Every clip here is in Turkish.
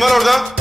Kim var orada?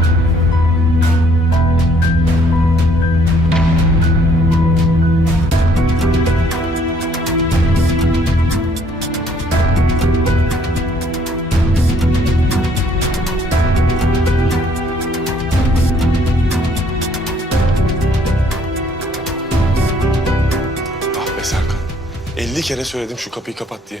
50 kere söyledim şu kapıyı kapat diye.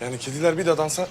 Yani kediler bir dadansa...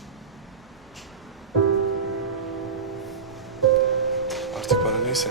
Artık bana neyse.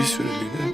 Bir süreliğine...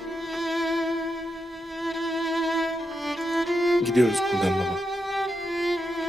Gidiyoruz buradan baba.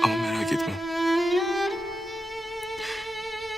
Ama merak etme.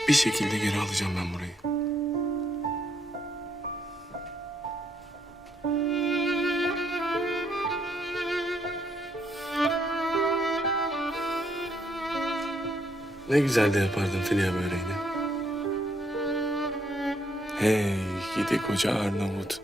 Bir şekilde geri alacağım ben burayı. Ne güzel de yapardın Filiye böreğini. Hey gidi koca Arnavut.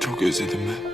Çok özledim ben.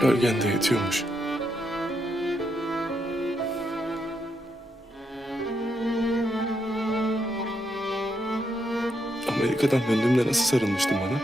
Gölgende yatıyormuş. Amerika'dan döndüğümde nasıl sarılmıştın bana?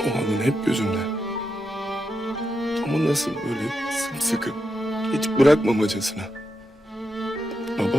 O anın hep gözümde. Ama nasıl böyle sımsıkı, hiç bırakmamacasına. Baba.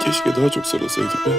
Keşke daha çok sarılsaydık be.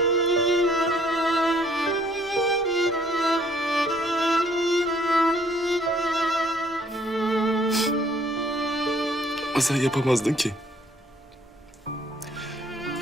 Ama sen yapamazdın ki.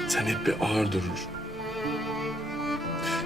Sen hep bir ağır durur.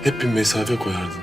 Hep bir mesafe koyardın.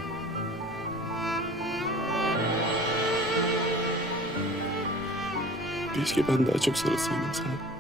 Keşke ben daha çok sarılsaydım sana.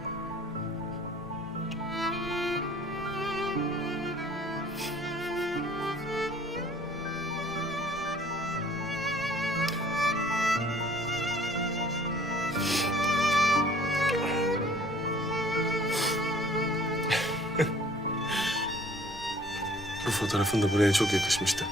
Bu fotoğrafın da buraya çok yakışmıştı.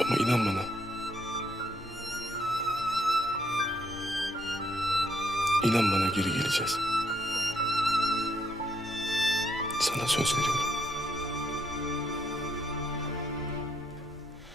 Ama inan bana. İnan bana geri geleceğiz. Sana söz veriyorum.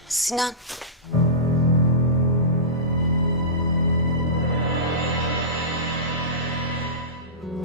Sinan.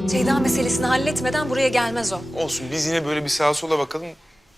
Ceyda meselesini halletmeden buraya gelmez o. Olsun biz yine böyle bir sağa sola bakalım.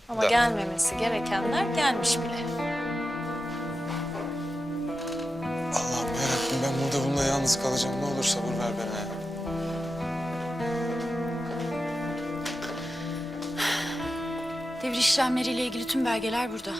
Ama Da. gelmemesi gerekenler gelmiş bile. Allah'ım yarabbim ben burada bununla yalnız kalacağım. Ne olur sabır ver bana ya. Devir işlemleriyle ilgili tüm belgeler burada.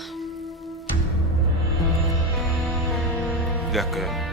Bir dakika ya.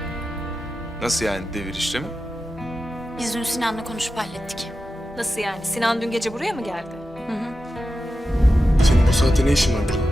Nasıl yani devir işlemi? Biz dün Sinan'la konuşup hallettik. Nasıl yani? Sinan dün gece buraya mı geldi? Senin bu saatte ne işin var burada?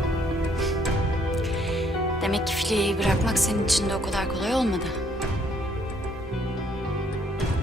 Demek ki Filya'yı bırakmak senin için de o kadar kolay olmadı.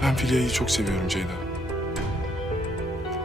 Ben Filya'yı çok seviyorum Ceyda.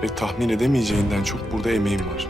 Ve tahmin edemeyeceğinden çok burada emeğim var.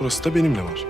Burası da benimle var.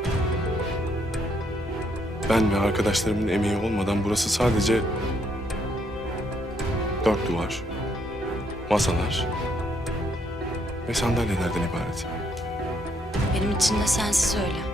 Ben ve arkadaşlarımın emeği olmadan burası sadece dört duvar, masalar ve sandalyelerden ibaret. Benim için de sensiz öyle.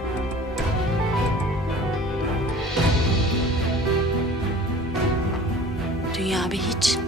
Dünya bir hiç.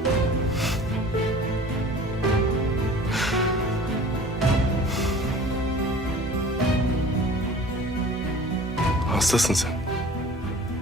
Hastasın sen.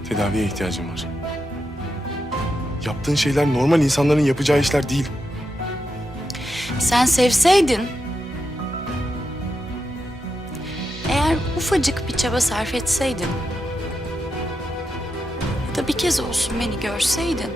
Tedaviye ihtiyacın var. Yaptığın şeyler normal insanların yapacağı işler değil. Sen sevseydin... Eğer ufacık bir çaba sarf etseydin... Ya da bir kez olsun beni görseydin...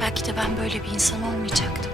Belki de ben böyle bir insan olmayacaktım.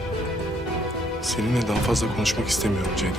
Seninle daha fazla konuşmak istemiyorum Ceyda.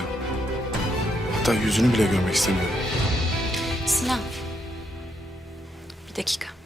Hatta yüzünü bile görmek istemiyorum. Sinan. Bir dakika.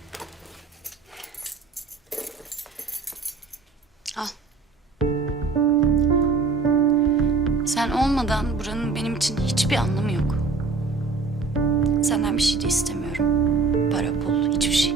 Sen olmadan buranın benim için hiçbir anlamı yok. Senden bir şey de istemiyorum. Para, pul, hiçbir şey.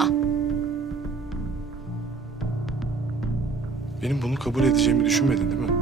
Al. Benim bunu kabul edeceğimi düşünmedin değil mi?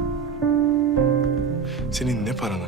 Senin ne parana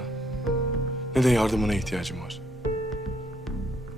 ne de yardımına ihtiyacım var.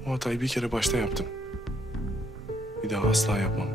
O hatayı bir kere başta yaptım. Bir daha asla yapmam.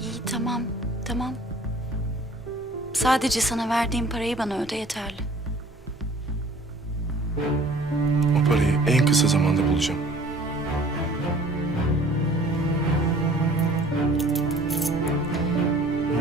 İyi tamam, tamam. Sadece sana verdiğim parayı bana öde yeterli. O parayı en kısa zamanda bulacağım.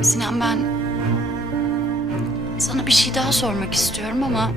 Sinan ben sana bir şey daha sormak istiyorum ama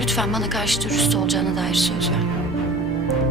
lütfen bana karşı dürüst olacağına dair söz ver.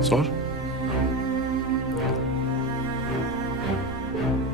Sor.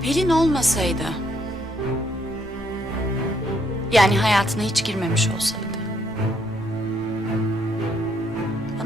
Pelin olmasaydı yani hayatına hiç girmemiş olsaydı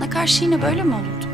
bana karşı yine böyle mi olurdu?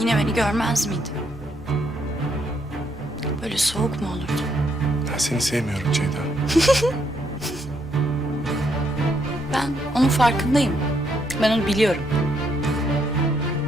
Yine beni görmez miydi? Böyle soğuk mu olurdu? Ben seni sevmiyorum Ceyda. Ben onun farkındayım. Ben onu biliyorum.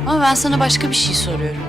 Ama ben sana başka bir şey soruyorum.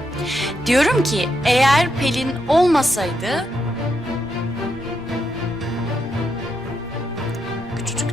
Diyorum ki eğer Pelin olmasaydı...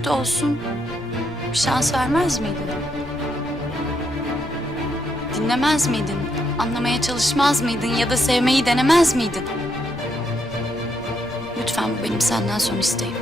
de olsun bir şans vermez miydin? Dinlemez miydin? Anlamaya çalışmaz mıydın ya da sevmeyi denemez miydin? Lütfen bu benim senden son isteğim.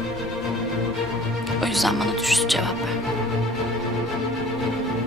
O yüzden bana dürüst cevap ver.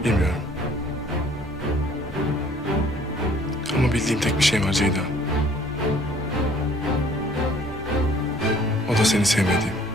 Bilmiyorum. Ama bildiğim tek bir şey var Ceyda. O da seni sevmediğim.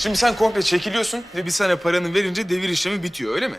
Şimdi sen komple çekiliyorsun ve biz sana paranı verince devir işlemi bitiyor öyle mi?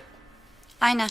Aynen.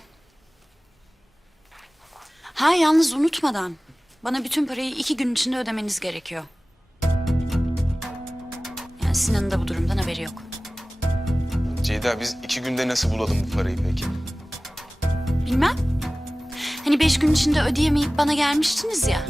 Ha yalnız unutmadan bana bütün parayı iki gün içinde ödemeniz gerekiyor. Yani Sinan'ın da bu durumdan haberi yok. Ceyda biz iki günde nasıl bulalım bu parayı peki? Bilmem. Hani beş gün içinde ödeyemeyip bana gelmiştiniz ya.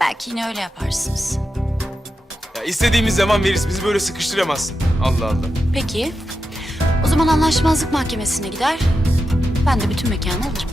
Belki yine öyle yaparsınız. İstediğimiz zaman veririz. Bizi böyle sıkıştıramazsın. Allah Allah. Peki. O zaman anlaşmazlık mahkemesine gider. Ben de bütün mekanı alırım.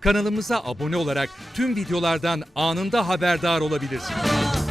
Kanalımıza abone olarak tüm videolardan anında haberdar olabilirsiniz.